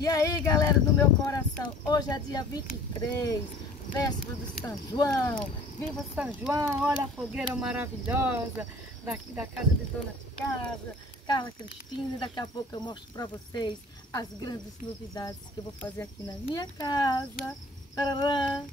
E aí, galera do meu coração, hoje é dia 23, véspera do São João. Viva São João, olha a fogueira maravilhosa daqui da casa de dona de casa, Carla Cristina. Daqui a pouco eu mostro para vocês as grandes novidades que eu vou fazer aqui na minha casa. Tarará.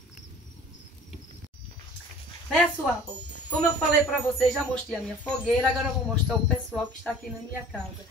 Pessoal, como eu falei para vocês, já mostrei a minha fogueira, agora eu vou mostrar o pessoal que está aqui na minha casa.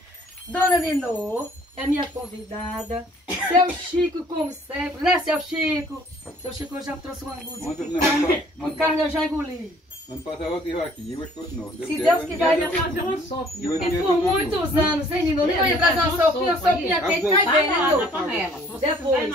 Dona Ninô é minha convidada. Seu Chico, como sempre, né, seu Chico? Seu Chico já trouxe um anguzinho de carne. manda- Com manda- carne eu já engoli. Ano passado eu aqui, eu novo. Se Deus quiser, eu vai fazer uma sopa. E por muitos anos, hein, Ninô? Nem ia trazer uma sopinha, sopinha quente, cai bem, né, Vai lá Ninô? na panela. Se você Depois.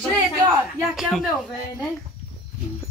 Gente, ó, e aqui é o meu velho, né?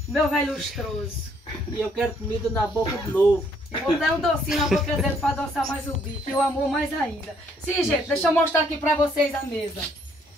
Meu velho lustroso. E eu quero comida na boca de novo. Vou dar um docinho na boca dele para adoçar mais o bico. Eu amo mais ainda. Sim, gente, deixa eu mostrar aqui para vocês a mesa.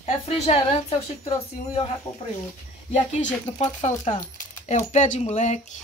Refrigerante, seu Chico trouxe um e eu já comprei outro. E aqui, gente, não pode faltar. É o pé de moleque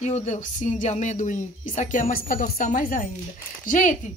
e o docinho de amendoim. Isso aqui é mais para adoçar mais ainda. Gente,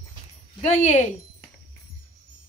ganhei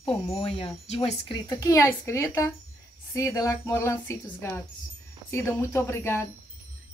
pamonha de uma inscrita. Quem é a inscrita? Cida, lá que mora lá no Sítio dos Gatos. Cida, muito obrigada.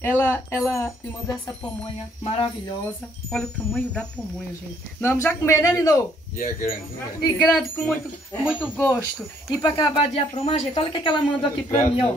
Ela, ela me mandou essa pamonha maravilhosa. Olha o tamanho da pamonha, gente. Nós vamos já comer, né, Linô? E é grande, não é? E grande, com muito, com muito gosto. E para acabar de aprumar, gente, olha o que, é que ela mandou aqui para mim, ó.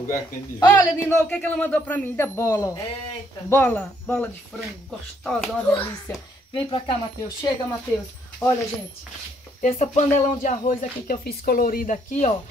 Olha, Linô, o que, é que ela mandou para mim? Ainda bola, ó. Eita. Bola, bola de frango, gostosa, uma delícia. Vem pra cá, Matheus. Chega, Matheus. Olha, gente, essa panelão de arroz aqui que eu fiz colorida aqui, ó,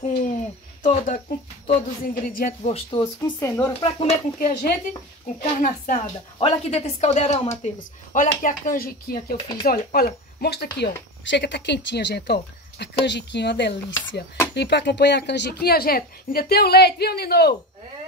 com toda, com todos os ingredientes gostosos, com cenoura, pra comer com que a gente? Com carne assada. Olha aqui dentro desse caldeirão, Matheus. Olha aqui a canjiquinha que eu fiz. Olha, olha, mostra aqui, ó. Chega, tá quentinha, gente, ó. A canjiquinha, uma delícia. E pra acompanhar a canjiquinha, gente, ainda tem o leite, viu, Nino? Um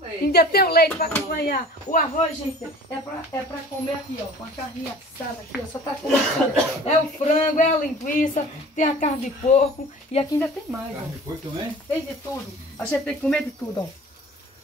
leite. Ainda tem o leite para acompanhar. O arroz, gente, é para é pra comer aqui, ó. Com a carninha assada aqui, ó. Só tá começando. É o frango, é a linguiça, tem a carne de porco. E aqui ainda tem mais, ó. Depois também? Tem de tudo. A gente tem que comer de tudo, ó.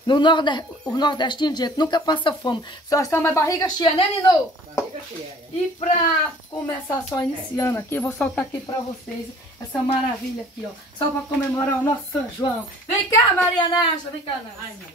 No Nordeste, o nordestino, gente, nunca passa fome. Só está mais barriga cheia, né, Nino? Barriga cheia. E pra começar só iniciando aqui, eu vou soltar aqui pra vocês essa maravilha aqui, ó. Só pra comemorar o nosso São João. Vem cá, Maria Nájila, vem cá, Nájila.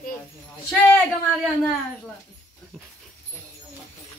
Chega, Maria Nájila.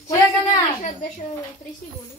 Chega, Nájila. Deixa eu 3 segundos.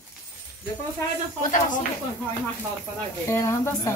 Depois sai da foto a roupa com vai mais nada para nós ver. Era anda só.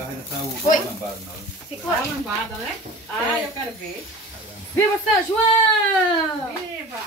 Oi? Ficou a lambada, né? Ah, eu quero ver. Viva São João! Viva!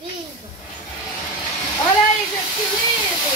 Viva. Olha aí, gente, que lindo!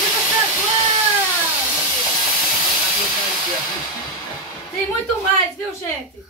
Viva São João! Tem muito mais, viu, gente?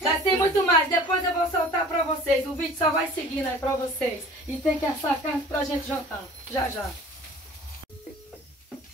Mas tem muito mais. Depois eu vou soltar pra vocês. O vídeo só vai seguindo aí pra vocês. E tem que assar carne pra gente jantar. Já, já.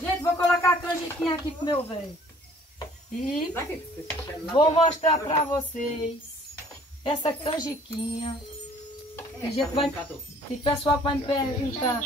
Gente, vou colocar a canjiquinha aqui pro meu velho. E vou mostrar pra vocês essa canjiquinha. Tem gente vai... Tem pessoal que vai me perguntar,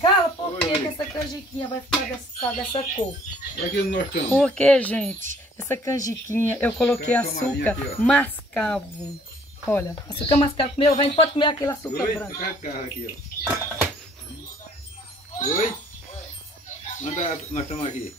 Carla, por que, que essa canjiquinha vai ficar dessa, dessa cor? Aqui nós estamos. Porque, gente, essa canjiquinha eu coloquei açúcar aqui, mascavo. Olha, açúcar mascavo. Meu velho pode comer aquele açúcar Oi, branco. cara aqui, ó. Oi? Manda, nós estamos aqui.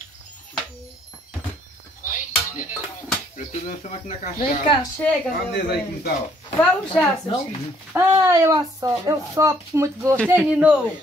Para tudo nós estamos aqui na cascata. Vem cá, chega, Olha a meu mesa aí, quintal. Fala já, seu Chico. Ah, eu assopro, eu sopro com muito gosto. Hein, Nino?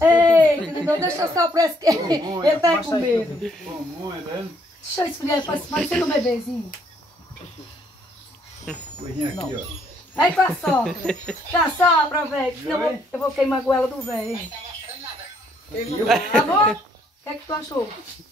Ei, Nino, deixa eu soprar esse que ele tá com medo. É dando. Deixa eu esfriar, parecendo um bebezinho. Coisinha aqui, ó. Aí tu assopra. Já sopra, velho, senão eu vou, eu vou queimar a goela do velho. Ó. Tá bom? O que é que tu achou?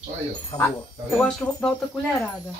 Olha, ó. Ah, Tá eu vendo? acho que eu vou dar outra colherada.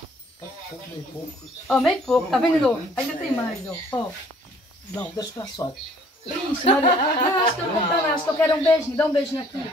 Ó, meio pouco, tá vendo? Ainda tem mais, ó. Ó. Não, deixa pra só. Ixi, Maria. Não, acho que eu não. Acho que eu quero um beijinho. Dá um beijinho aqui.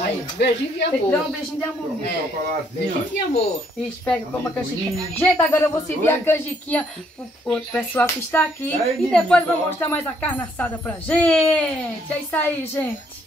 Aí, beijinho de Tem que dar amor. um beijinho de amor. Chocolatinho, Beijinho de amor. Ixi, pega como a canjiquinha. Gente, agora eu vou servir a canjiquinha pro outro pessoal que está aqui. E depois vou mostrar mais a carne assada pra gente. É isso aí, gente.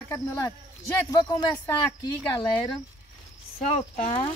Fica do meu lado. Gente, vou começar aqui, galera. Soltar.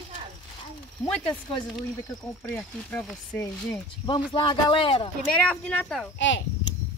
Muitas coisas lindas que eu comprei aqui pra vocês, gente. Vamos lá, galera. Primeira árvore de Natal. É.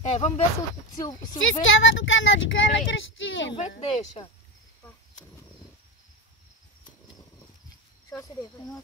É, vamos ver se o, se o, se o Se vento, inscreva no canal de se o Cristina. vento deixa. Se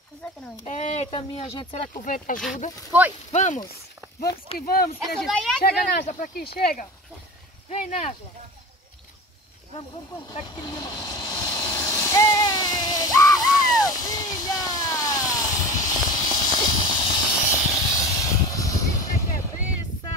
fazer que não. Eita, minha gente, será que o vento ajuda? Foi. Vamos! Vamos que vamos, minha Essa gente. é Chega. Nájila, pra aqui, chega. Vem, Nájila. Vamos, vamos, vamos. Pega aqui minha mão. Ei, filha! Isso é quebriça!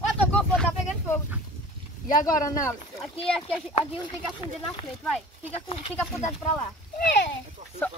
Ó, tocou fogo, tá pegando fogo. E agora, Nájila? Aqui, aqui, aqui, aqui um fica acendendo na frente, vai. Fica, fica apontado pra lá.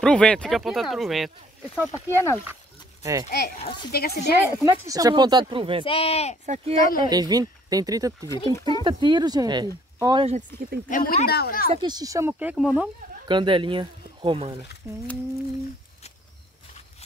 Pro vento, fica Aqui, apontado não. pro vento. Esse solta aqui, é, Nájila? É. É, você tem que acender. Como é que se chama? é nome apontado pro vento. É, Isso aqui é, é- Tem 20, tem 30 tiros. tem 30 tiros, gente. Olha, gente, isso aqui tem 30 é muito tiros. da hora. Isso aqui se chama o quê? Como é o nome? Candelinha romana. Hum.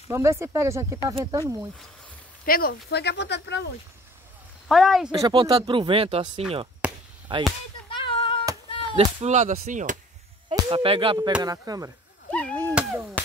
Vamos ver se pega, gente, que tá ventando muito. Pegou, foi que apontado pra longe. Olha aí, gente. Deixa apontado pro vento, assim, ó. Aí. Deixa pro lado assim, ó. Pra pegar, pra pegar na câmera. Que lindo.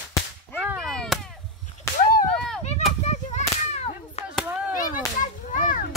Viva São João! Viva São João. São João!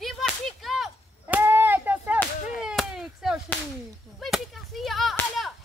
Viva Chicão! Eita, seu Chico, seu Chico. Vai ficar assim, ó, olha, ó.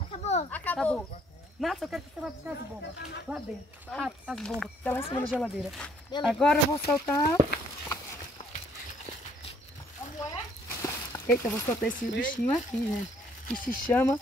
Acabou. Acabou. Nossa, eu quero que você vá buscar as bombas. Lá dentro. Tá. Ah, as bombas. Tá lá em cima da geladeira. Beleza. Agora eu vou soltar. Como é? Eita, eu vou soltar esse bichinho aqui, gente. Que se chama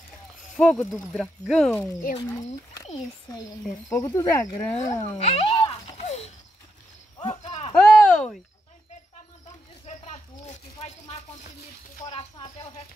fogo do dragão. Eu não vi isso aí. É fogo do dragão. É.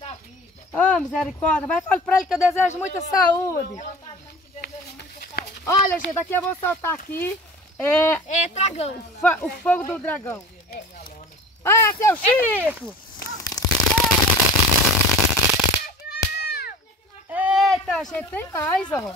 o vida. Ô, misericórdia. Vai falar pra ele que eu desejo muita saúde. Olha, gente, aqui eu vou soltar aqui. É, É dragão. Fa- o fogo do dragão. Ah, seu Chico! Eita, gente, tem mais, ó.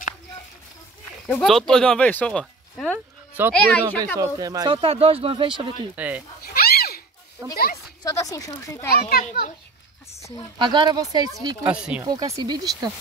Eu gostei. dois de uma vez só. Hã? Solta É, dois de uma vez só, acabou. que é mais. Solta dois de uma vez, deixa eu ver aqui. É. Solta assim, deixa eu ajeitar ela. Agora vocês ficam Assim, um ó. pouco assim, bem distante.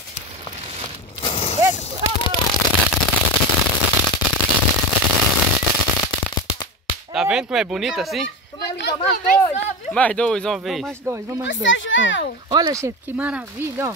Tá vendo como é bonito assim? Como é lindo, mais dois. Mais dois, uma Vamos vez. mais dois, vamos mais dois. Ó. Olha, gente, que maravilha, ó.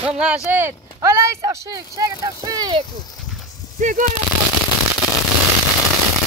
Vamos lá, gente. Olha aí, seu Chico. Chega, seu Chico. Segura, seu Chico.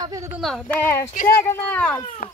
Aqui é a vida do Nordeste. Chega, Nalce.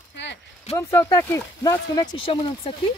Vamos soltar aqui. Nalce, como é que se chama o nome disso aqui?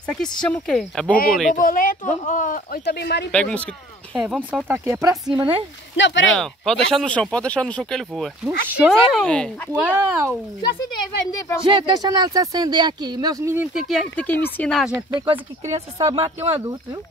Isso aqui se chama o quê? É borboleta. É, borboleta ou, ou também mariposa. Pega o mosquito. É, vamos soltar aqui. É pra cima, né? Não, peraí. Não, pode deixar no chão, pode deixar no chão que ele voa. No chão. É. Uau. Deixa eu acender, vai, me dê pra você. Gente, deixa a Nalce acender aqui. Meus meninos têm que, têm que me ensinar, gente. Tem coisa que criança sabe mais que um adulto, viu?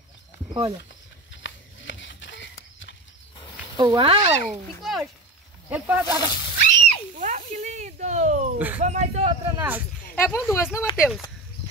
Olha. Uau! Fica longe. Ele pode... Lindo! Vamos mais outra, Naldo. É bom duas, não, Matheus?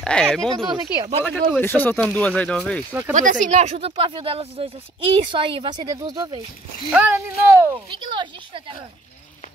É, é Tenta bom duas duas. aqui, ó. Bota duas. duas. Deixa eu soltando duas aí de uma vez. Coloca Bota duas assim, aí. não, ajuda o pavio delas dois assim. Isso aí, vai acender duas de uma vez. Olha, Nino! Fique eu até agora.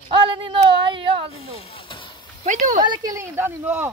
Olha, Nino, aí, ó, Nino. Foi duas. Olha que lindo, ó, Nino, ó.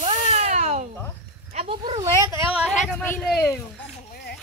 Uau! É borboleta, é uma Pega, red spin. Matheus. É, é, é.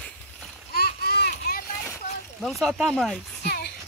Vamos soltar mais.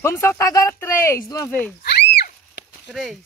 Vamos soltar agora três de uma vez. Três.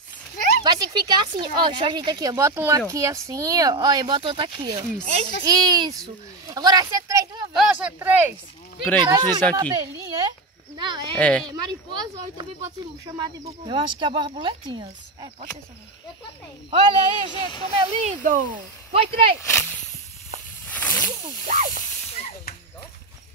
Vai ter que ficar assim, ó, deixa eu ajeitar aqui, ó. Bota um Aqui, assim, ó, ó, e bota outro aqui, ó. Isso. Isso. Agora vai ser três de uma vez. Ó, gente, três. Peraí, deixa eu ajeitar aqui. abelhinha, é? Não, é, É. mariposa ou também pode ser chamada de borboleta. Eu acho que é borboletinhas. É, pode ser também. Eu também. Olha aí, gente, como é lindo. Foi três.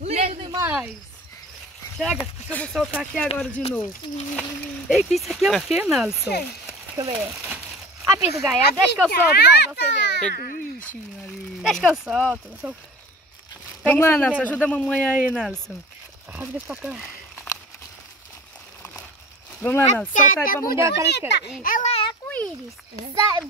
Lindo demais. Chega, que eu vou soltar aqui agora de novo. Eita, isso aqui é o que, Nalson? Deixa eu ver. Apita o gaiato, deixa que eu solto, vai, você ver. Ixi, Maria. Deixa que eu solto. Eu solto. Vamos lá, mesmo. ajuda a mamãe aí, papel. Vamos lá, Nalson, solta aí pra Mudou mamãe. Ela é arco-íris.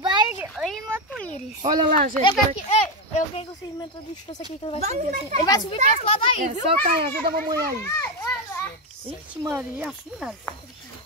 Vai ir no arco-íris. Olha lá, gente. Eu quero que, ei, eu quero que vocês metam o distância aqui que ele vai subir assim. Ele vai subir pra esse lado aí, É, viu? solta aí, ajuda a mamãe aí. Ixi, Maria, assim, Nada.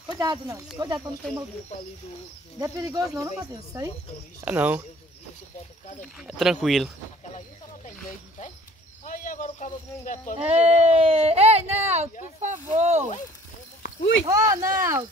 Cuidado, Nada. Cuidado pra não queimar o dedo. Não é perigoso não, não, Matheus? Isso aí? Ah, não. É tranquilo. Ei, ei, Naldo, por favor. Ui. Ó, Naldo.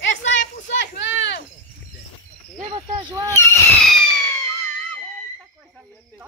Essa aí é pro São João. Você é, João?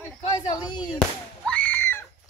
Que coisa linda.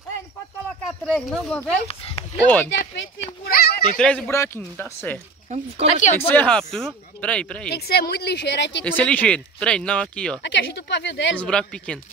Ei, não pode colocar três não de uma vez? Pô, Depende se o buraco tem 13 buraquinhos, dá certo. Aqui, ó. Tem que ser rápido, viu? Peraí, peraí. Tem que ser muito ligeiro, aí tem que Tem que ser ligeiro. Peraí, não, aqui, ó. Aqui, ajeita o pavio dele. Os buracos pequenos.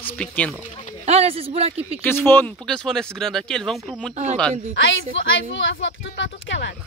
Os pequenos. Ah, nesses buraquinhos Porque pequenos. se for, porque se for nesses grandes aqui, eles vão pro, muito pro Ah, lado. entendi. Tem Aí, vo- aí vou, volta tudo pra tudo que é lado.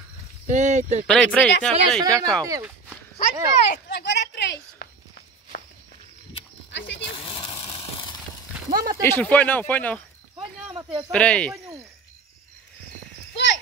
Eita. Peraí, peraí, desce, peraí, tenha calma. Sai perto, agora é três. Matheus. Ixi, não foi não, foi não. Foi não, Matheus. Peraí. Foi um. Foi!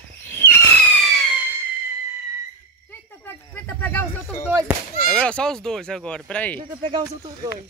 Tenta, pe- tenta pegar os outros dois. Agora só os dois agora, peraí. Tenta pegar os outros dois.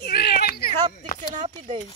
Rápido, tem que ser na rapidez.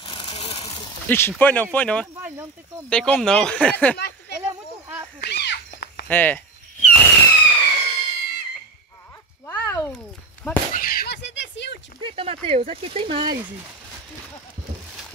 Ixi, foi não, foi não. Não vai não, não tem como. Tem como não. Ele é muito rápido. É. Uau! Você desce o último. tenta, Matheus. Aqui tem mais.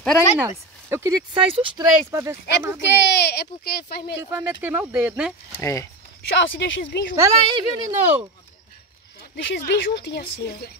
Peraí, Naldo. Eu queria que saísse os três pra ver se tá É mais porque, bonito. é porque faz Porque melhor. faz medo de queimar o dedo, né? É. Tchau, se deixa eles bem juntos. Vai lá assim, aí, viu, ó. Nino? Deixa eles bem juntinhos assim, ó. Deixa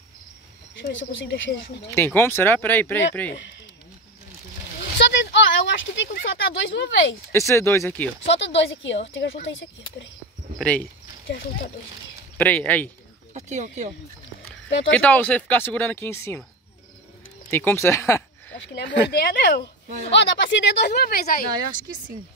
eu ver se eu consigo deixar eles juntos. Tem como? Será? Peraí, peraí, peraí. Só tem, ó, eu acho que tem como soltar dois de uma vez. Esses dois aqui, ó. Solta dois aqui, ó. Tem que juntar isso aqui, ó. Peraí. Peraí. Tem que juntar dois aqui. Peraí, aí. Aqui, ó, aqui, ó. Que tal você ficar segurando aqui em cima? Tem como será? Acho que não é boa ideia, não. Ó, dá pra acender dois de uma vez aí. Ah, eu acho que sim.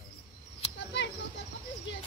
Papai, falta quantos dias?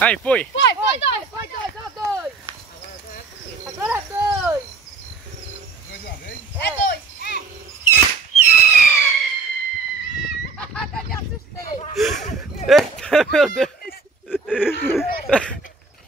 Aí, foi. Foi, foi dois. Foi dois, ó, dois. Agora é dois. É dois. Até me assustei. Eita, meu Deus.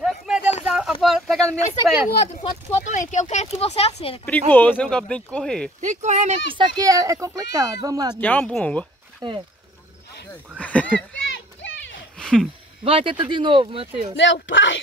Eu com medo deles a- a- pegar nas minhas Esse aqui é o pernas. outro. Falta, falta ele, que eu quero que você acenda. Perigoso, hein? O cabo tem que correr. Tem que correr mesmo, que isso aqui é, é complicado. Vamos lá. Que é uma bomba. É. Vai, tenta de novo, Matheus. Meu pai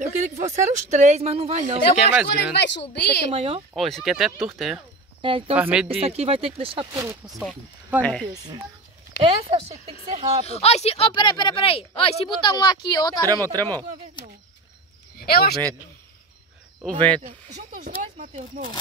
Eu queria que fosse eram os três, mas não vai não. Esse Eu aqui é acho mais que quando ele grande. vai Esse aqui subir... é maior? Ó, esse aqui é até torto, é. É, então Faz esse, medo de- esse aqui vai ter que deixar por último só. Vai, É. Matheus. Esse eu achei que tem que ser rápido. Ó, se... Ó, peraí, peraí, peraí. Ó, se botar um aqui, outro ali. Tremão, tremão. Eu O acho que... vento. O vento. Junta os dois, Matheus, novo.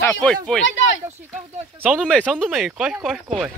Ah, foi, foi. Então, um do meio, só um do meio. Corre, corre, corre.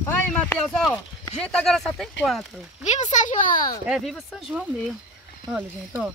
Vai, Matheus, ó. Gente, agora só tem quatro. Viva São João! É, viva São João mesmo. Olha, gente, ó.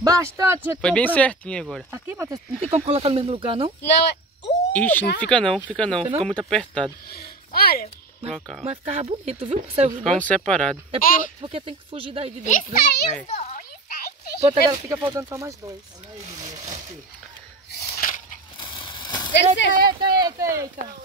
Bastante, gente. Foi bem comprando. certinho agora. Aqui, Matheus, não tem como colocar no mesmo lugar, não? Não, é... Uh, Ixi, não fica não, fica não. Fica não? Fica muito apertado. olha. Coloca, ó. Mas ficava bonito, viu? Saiu os Fica um separado. É porque, porque tem que fugir daí de dentro, né? É. Enquanto agora fica faltando só mais dois. Eita, eita, eita, eita.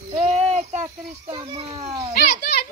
Eita, Cristo amado. É dois,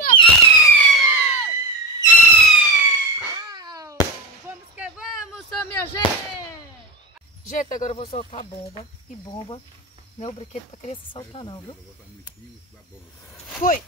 Vamos que vamos, só minha gente. Gente, agora eu vou soltar bomba. E bomba não é o brinquedo pra criança soltar não, viu? Foi.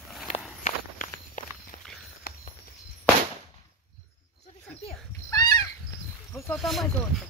Vou soltar mais outra.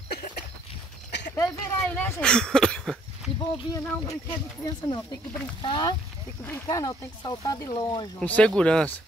Vai virar aí, né, gente? E bombinha não é um brinquedo de criança, não. Tem que brincar. Tem que brincar, não. Tem que soltar de longe. Com segurança.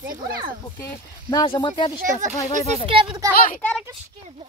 Segurança, porque... Naja, mantém a distância. Vai, vai, e se vai. vai. inscreva no canal do cara que esquerda.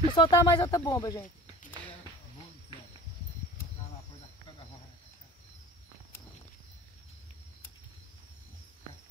Vou soltar mais outra bomba, gente.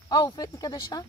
Ó, o feito não quer deixar?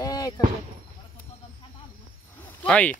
Eita, gente. Aí.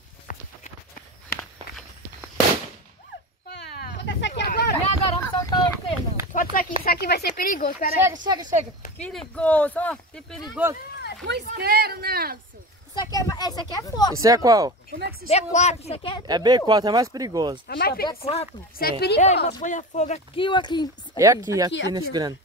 Bota essa aqui agora. E agora, vamos soltar o quê, não? Bota isso aqui, isso aqui vai ser perigoso. Pera aí. Chega, chega, chega. Perigoso, ó. Que perigoso. Com isqueiro, Nelson. Isso aqui é, esse aqui é forte. Isso é qual? Como é que se chama? B4, isso aqui é... É B4, é mais perigoso. É mais perigoso. B4. Isso é Ei, perigoso. mas põe a fogo aqui ou aqui? É aqui, aqui, aqui, nesse ó. grande.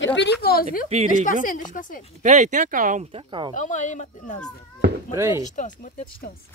É perigoso, viu? perigo. Deixa que acende, deixa. Ei, tenha calma, tenha calma. Calma aí, Matheus. Mantém a Peraí. distância, mantém a distância.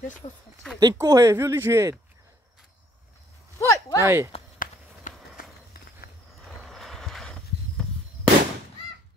Deixa eu. Tem que correr, viu, ligeiro. Foi! Ué. Aí.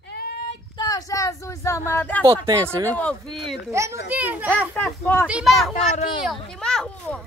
Eita, Jesus amado. Essa Potência, viu? meu ouvido. Eu não diz, né? Essa é forte Tem mais um aqui, ó. Tem mais um, ó.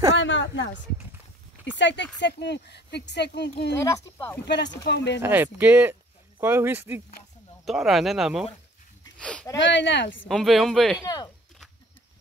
Vai, Matheus. Isso aí tem que ser com... Tem que ser com... com Pedaço de pau. um pedaço de pau mesmo. É, assim. porque qual é o risco de torar, né, na mão? Vai, Nelson. Vamos ver, vamos ver.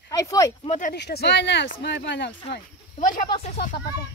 Aí foi. Manter a distância. Vai, Nelson. Vai, vai, Nelson. Vai. Eu vou deixar você soltar pra ter.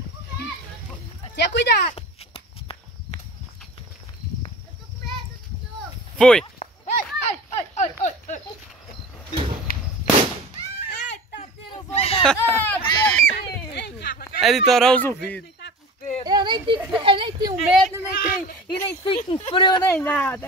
Tenha cuidado. Foi. Ai, ai, ai, ai, ai, ai. Eita, tiro danado, gente. É de torar os ouvidos. Eu nem, tenho, eu nem tenho medo, nem tenho, e nem fico com frio, nem nada.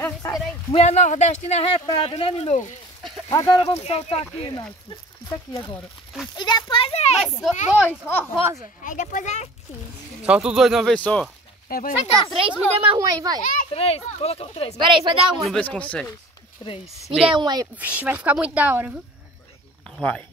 Mulher nordestina é retada, né, Nino? Agora vamos soltar aqui, Nelson. Isso aqui agora. E depois é Mais esse, do- né? dois, ó, rosa. Aí depois é aqui. Solta os dois de uma vez só. É, vai Sai dá três, me dê mais um aí, vai. Três, coloca o três. Pera aí, vai dar um. Vamos ver se consegue. Três. Me dê um aí. Vixe, Vai ficar muito da hora, viu? Vai.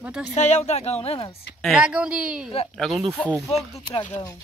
Bota Isso aí é o dragão, né, Nelson? É. Dragão de. Dragão do fogo. Fogo do dragão.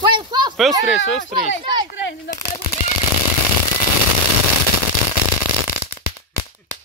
Foi, foi, Foi os três, foi os três. Três, três, ainda pega o...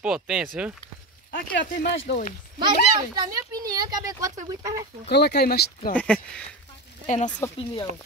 Potência, viu? Aqui, ó, tem mais dois. Mas, não, na minha opinião, que a B4 foi muito mais forte. Coloca aí mais quatro. É na sua opinião.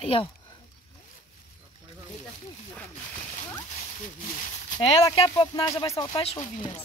Aí, ó. É, daqui a pouco nós já vai soltar as chuvinhas.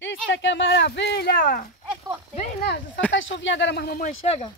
Isso aqui é maravilha! É. Vem, Nádia, solta as chuvinhas agora, mas mamãe, chega.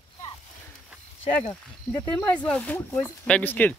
Chega. Ainda tem mais alguma coisa. Pega o esquilo.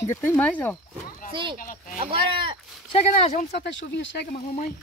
Ainda tem mais, ó. Sim. Agora. Chega, Nájila, vamos soltar a chuvinha. Chega, mas mamãe.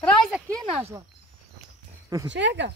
Traz aqui, Nájila. Chega.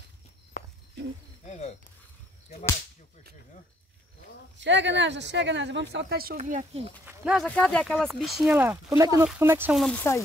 Chega, Nájila, chega, Nájila. Vamos soltar a chuvinha aqui. Nájila, cadê aquelas bichinhas lá? Como é que, não- como é que chama o nome disso aí?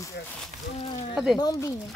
Cadê? Bombinha.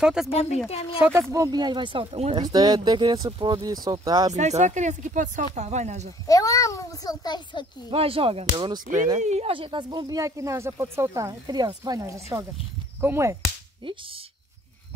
Solta as bombinhas. Solta as bombinhas aí, vai, solta. Uma Essa é até criança pode soltar, Isso aí só a brincar. criança que pode soltar. Vai, Nájila. Eu amo soltar isso aqui. Vai, joga. Joga nos pés, né? Ih, ajeita as bombinhas aqui, Nájila, pode soltar. É criança, vai, Nájila, joga. Como é? Ixi,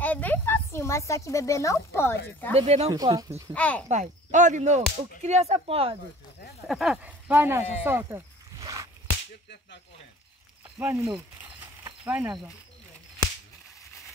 É bem facinho, mas só que bebê não pode, tá? bebê não pode. É. Vai. Ó, de novo. O que criança pode. Vai, Nájila, solta. Vai, de novo. Vai, Nájila.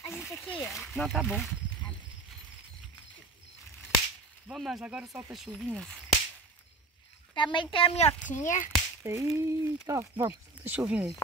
A gente aqui, ó. Não, tá bom. Vamos, Nájila, agora solta as chuvinhas. Também tem a minhoquinha. Eita, vamos, solta a chuvinha aí.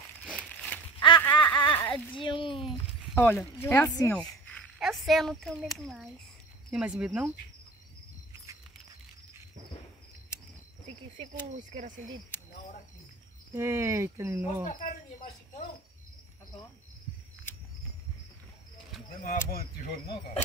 A, de um... Olha, De é uma assim, ó. Eu sei, eu não tenho medo mais. Tem mais medo, não? Fica, fica o isqueiro acendido. Eita, Nino. Não tem mais uma bomba de tijolo não, cara?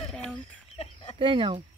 Tem não.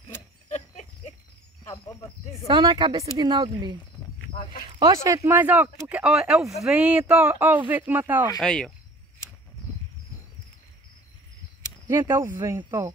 Só na cabeça de Naldo mesmo. Ó, gente, mas ó, porque, ó, é o vento, ó, ó, o vento que mata, ó. Aí, ó. Gente, é o vento, ó.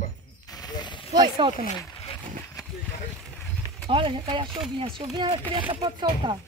Tá. Vai, solta, Naldo. Olha, gente, aí a chuvinha. A chuvinha a criança pode soltar.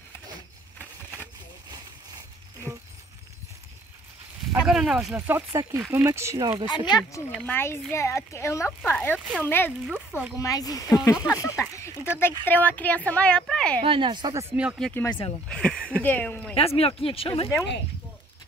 Agora, Náusea, solta isso aqui. Como é que joga isso A aqui? minhoquinha, mas é, eu não. Eu tenho medo do fogo, mas então eu não posso soltar. Então tem que ter uma criança maior pra ela. Vai, Náusea, solta essa minhoquinha aqui mais ela. Um aí. É as minhoquinhas que chama, hein? dê um.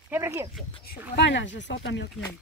Quebra aqui. Vai, Náusea, solta a minhoquinha aí.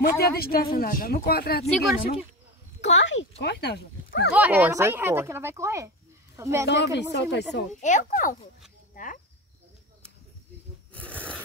Mantém a distância, Náusea. Não corre atrás de Segura ninguém, isso não. aqui. Corre! Corre, Náusea. Corre, ela sai, vai reta corre. aqui, ela vai correr. Então, solta aí, solta. Eu corro.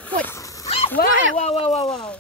Foi. Uau, uau, uau, uau, uau.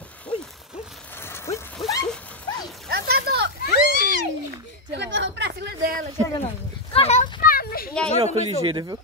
Ela tá do... Ela correu pra cima dela. Chega, Náusea. Correu pra mim. E aí, Minhoca ligeira, viu?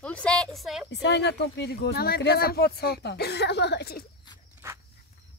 vamos Isso é, isso é Isso aí não é tão perigoso, não. Mamãe, Criança pela- pode soltar. Pelo amor de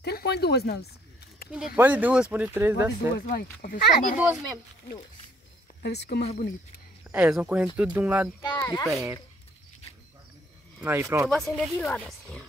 Quem põe duas, não? Põe de duas, põe de três, dá Pode certo. duas, vai. Pra ver se Ah, de mais, duas mesmo. Duas. pra ver se fica mais bonito. É, eles vão correndo tudo de um lado Caraca. diferente. Aí, Eu pronto. vou acender de lado assim.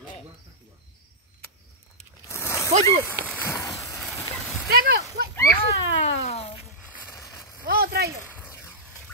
Foi duas. Foi. Uau! Outra aí.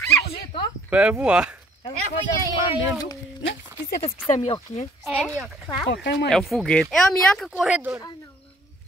Que bonito, ó. Vai voar. Ela É pode amanhã, voar é, é mesmo. Né? E você pensa que isso é minhoquinha, hein? É a minhoca. Claro. Ó, É o aí. foguete. É a minhoca corredora.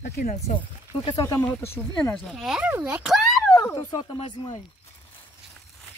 Aqui, não, só. Tu quer soltar uma outra chuvinha, Nasla? Quero, é claro. Então solta mais uma aí.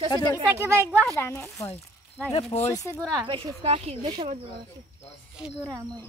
Eu, Isso aqui vai guardar, né? Vai. Vai, Depois. deixa eu segurar. Deixa eu ficar aqui. Deixa eu ver. Assim. Segurar, mãe.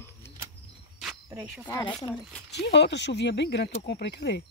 Peraí, deixa eu ficar. Caraca, mãe. Tinha outra chuvinha bem grande que eu comprei, cadê?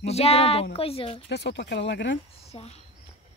Uma bem Já grandona. coisou. Já soltou aquela lá grande? Já.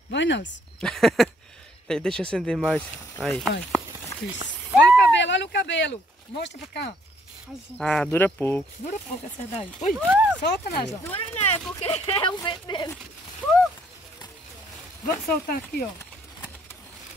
Vai. Tem- Deixa eu acender mais. Aí. Vai. Isso. Olha o cabelo, olha o cabelo. Mostra pra cá. Ai, gente. Ah, dura pouco. Dura pouco essa daí. Ui, solta, Nasla. Dura não, é porque é o vento mesmo. Vamos soltar aqui, ó.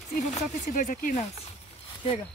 Sim, vamos soltar esses dois aqui, Nels. Chega.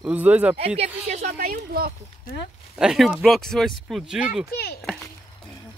Os dois É apitam. porque precisa só tá em um bloco. Hã? Aí o bloco vai explodindo.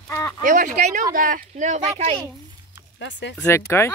Ah, ah, Eu acho que aí não dá. Não, vai cair. Dá certo. Você cai?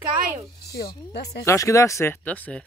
Caio. Aqui, ó. Dá certo. Eu acho que dá certo, dá certo.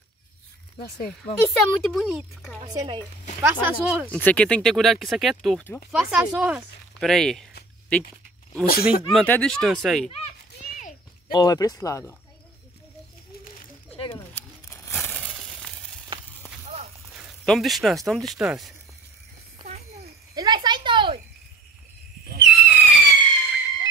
Dá certo. Vamos. Isso é muito bonito, cara. Acenda aí. Faça as honras. Isso aqui tem que ter cuidado que isso aqui é torto, viu? Faça as honras. Pera aí. Tem que- Você tem que manter a distância aí. Ó, vai pra esse lado, ó. Chega, Nels. Toma distância, toma distância. Ele vai sair dois.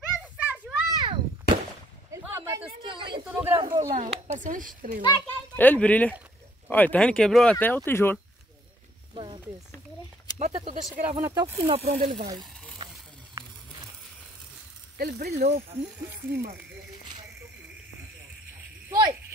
Vamos, São João. Ah, Matheus, que lindo. Tu não gravou lá. Ser uma estrela. Ele brilha. Olha, tá vendo? Quebrou até o tijolo. Vai, Matheus. Matheus, tu deixa gravando até o final pra onde ele vai. Ele brilhou em cima. Foi.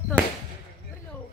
Brilhou.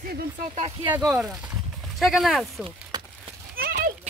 Sim, vamos soltar aqui agora. Chega, Nelson.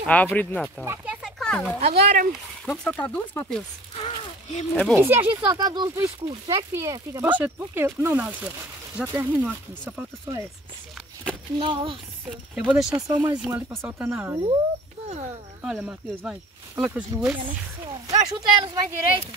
Árvore de Natal. Agora, Vamos soltar duas, Matheus? É bom. e se a gente soltar duas do escuro? Será que fica- fica bom? Poxa, por quê? Não, Nelson. Já terminou aqui. Só falta só essa. Nossa. Eu vou deixar só mais uma ali pra soltar na área. Opa. Olha, Matheus, vai. Olha com as duas. Não, chuta elas mais direito.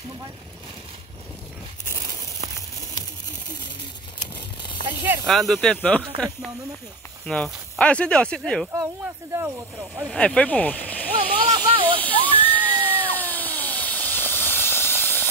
Tá ligeiro? Ah, não deu tempo não. Não, não, Matheus. Não. Ah, acendeu, acendeu. Ó, uma acendeu a outra, ó. Olha. É, foi bom. Uma mão lavar a outra.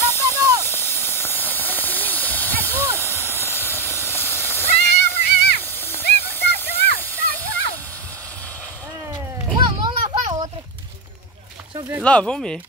Ah, pegou! Olha que lindo. É duas. Lá, vamos ver.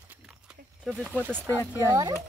Deixa eu ver quantas tem aqui ainda.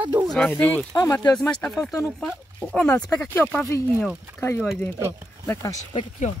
Só duas. Mais Tem- duas. Ó, Matheus, mas tá faltando o pa... Ô, Naldo, pega aqui, ó, o pavinho, ó. Caiu aí dentro, ó, da caixa. Pega aqui, ó.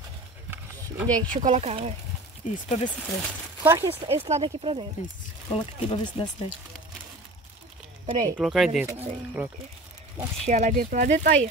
Deixa eu colocar, vai. Isso, pra ver se presta. Coloca esse, esse lado aqui pra dentro. Isso. Coloca aqui pra ver se dá certo. Peraí. Que colocar aí dentro. Coloca. Nossa, deixa lá dentro, lá dentro aí.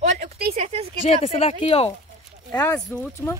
Olha, eu tenho certeza que Gente, tá essa daqui, ó, é as últimas.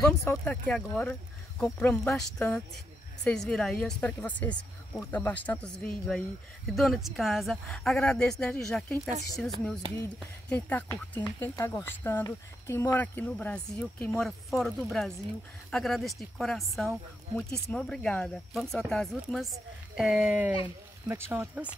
Vamos soltar aqui agora. Compramos bastante. Vocês viram aí. Eu espero que vocês curtam bastante os vídeos aí. De dona de casa. Agradeço desde já quem está assistindo os meus vídeos, quem está curtindo, quem está gostando, quem mora aqui no Brasil, quem mora fora do Brasil. Agradeço de coração. Muitíssimo obrigada. Vamos soltar as últimas. é, Como é que chama, Matheus?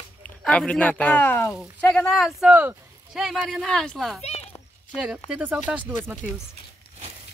Árvore de Natal. Chega, Nelson! Chega, Maria Nasla! Chega, tenta soltar as duas, Matheus.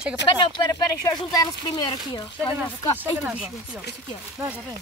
Chega pra Pera, cá. pera, pera, deixa eu juntar elas primeiro aqui, ó. Chega, Nasla, chega, Eita, Nasla. bicho, Aqui, ó. esse aqui, ó. Nasla, vem.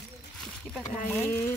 Aqui perto da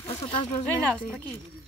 pra soltar as duas Vem. Nasla, pra aqui.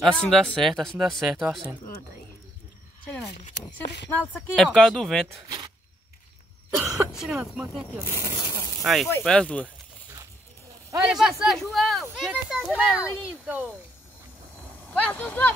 Assim dá certo, assim dá certo, eu. Chega. Senta, Nasla, aqui, É ó. por causa do vento. Chega, Nasla, mantém aqui, ó. Aí, foi as duas. Olha, Viva São João! gente, como é lindo! Foi as duas de uma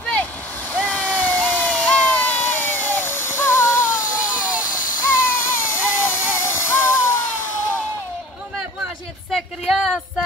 criança!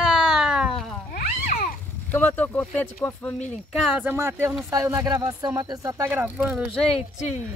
Como eu tô contente com a família em casa. Matheus não saiu na gravação, Matheus só tá gravando, gente.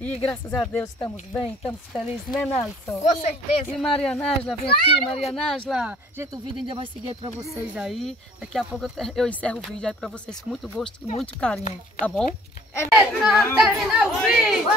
E graças a Deus estamos bem, estamos felizes, né, Nalson? Com certeza. E Mariana Ângela, vem aqui, Mariana Ângela. Gente, o vídeo ainda vai seguir aí pra vocês aí. Daqui a pouco eu, eu encerro o vídeo aí pra vocês com muito gosto e muito carinho, tá bom? É não, terminar o vídeo!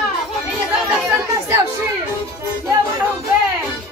Então dançando com seu Chico! Meu irmão velho!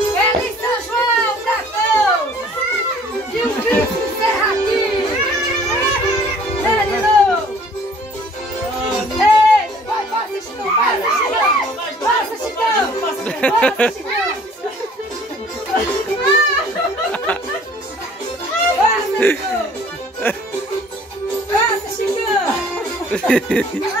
Yeah.